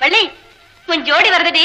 வள்ளி உன் ஜோடி வருதுடி.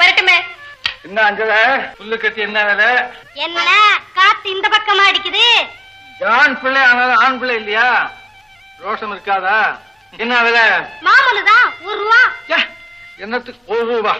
வரட்டுமே. என்ன அஞ்சல? புல்லு கட்டி என்ன வேலை? என்ன காத்து இந்த பக்கமா அடிக்குது? ஆண் பிள்ளை ஆனாலும் ஆண் பிள்ளை இல்லையா? ரோஷம் இருக்காதா? என்ன வேலை? மாமூலு தான் ஒரு ரூபா. என்னத்துக்கு? ஒரு ரூபா.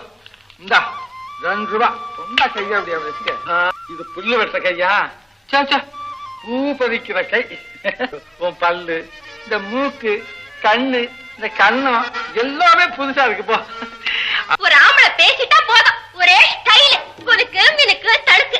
இந்தா ரெண்டு ரூபா. ரொம்ப கையா அப்படியா இது புல்லு வெட்ட கையா? சே சே பூ பறிக்கிற கை. உன் பல்லு இந்த மூக்கு கண்ணு இந்த கண்ணம் எல்லாமே புதுசா இருக்கு போ ஒரு ஆம்பளை பேசிட்டா போதும் ஒரே ஸ்டைல் குலுக்கு மினுக்கு தடுக்கு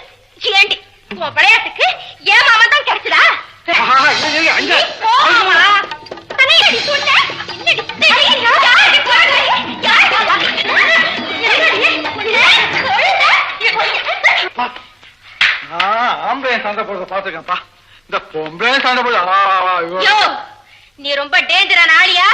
ஏண்டி உன் விளையாட்டுக்கு ஏன் மாமா தான் கிடைச்சதா ஆஹா, இரு, இரு, அஞ்சு. நீ போம்மா. தனியடி சொன்ன? என்னடி? டேய், யாரடி போறது? யாரடி? என்னடி? பா. நான் ஆம்பளை சண்டை போடுறத பாத்துக்கப்பா இந்த பொம்பளை சண்டை போடு ஆ, ஆ, ஐயோ. யோ, நீ ரொம்ப டேஞ்சரான ஆளியா?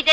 இது